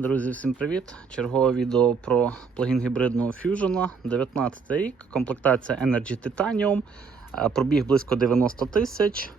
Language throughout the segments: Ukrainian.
Друзі, всім привіт! Чергове відео про плагін гібридного Fusion 19 рік, комплектація Energy Titanium, Е, пробіг близько 90 тисяч.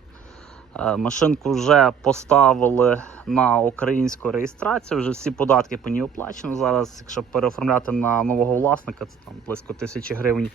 Е, Машинку вже поставили на українську реєстрацію, вже всі податки по ній оплачені. Зараз, якщо переоформляти на нового власника, це там близько тисячі гривень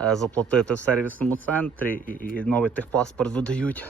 е, заплатити в сервісному центрі і, новий техпаспорт видають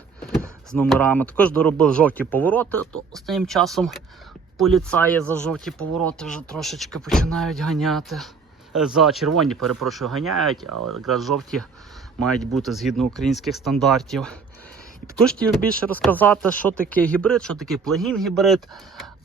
з номерами. Також доробив жовті повороти, то останнім часом поліцаї за жовті повороти вже трошечки починають ганяти. Е, За червоні, перепрошую, ганяють, але якраз жовті мають бути згідно українських стандартів. І також хотів більше розказати, що таке гібрид, що таке плагін гібрид.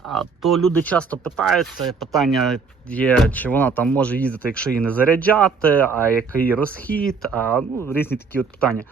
А то люди часто питаються, питання є, чи вона там може їздити, якщо її не заряджати, а який розхід, а ну, різні такі от питання.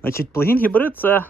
Значить, плагін гібрид це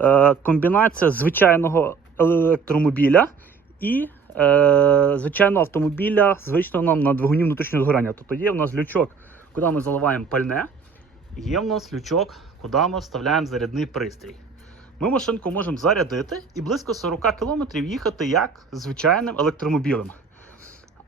е, комбінація звичайного електромобіля і е, звичайного автомобіля, звичного нам на двигуні внутрішнього згорання. Тобто є в нас лючок, куди ми заливаємо пальне, є в нас лючок, куди ми вставляємо зарядний пристрій. Ми машинку можемо зарядити і близько 40 км їхати як звичайним електромобілем.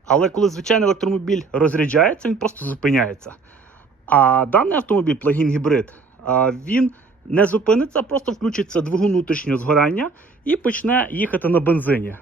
Але коли звичайний електромобіль розряджається, він просто зупиняється. А даний автомобіль, плагін гібрид, він не зупиниться, просто включиться двигун внутрішнього згорання і почне їхати на бензині.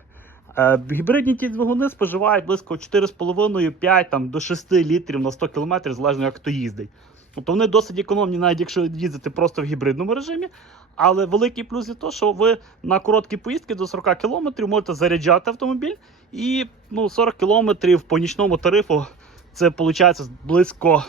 Е, Гібридні ті двигуни споживають близько 4,5-5 там, до 6 літрів на 100 км, залежно як хто їздить. Тобто вони досить економні, навіть якщо їздити просто в гібридному режимі. Але великий плюс є то, що ви на короткі поїздки до 40 км можете заряджати автомобіль, і ну, 40 км по нічному тарифу це виходить близько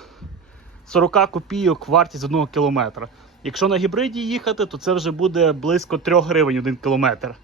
40 копійок вартість 1 кілометра. Якщо на гібриді їхати, то це вже буде близько 3 гривень 1 кілометр.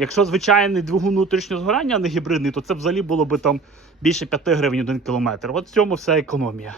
Якщо звичайний двигун згорання, а не гібридний, то це взагалі було би там більше 5 гривень 1 кілометр. От в цьому вся економія.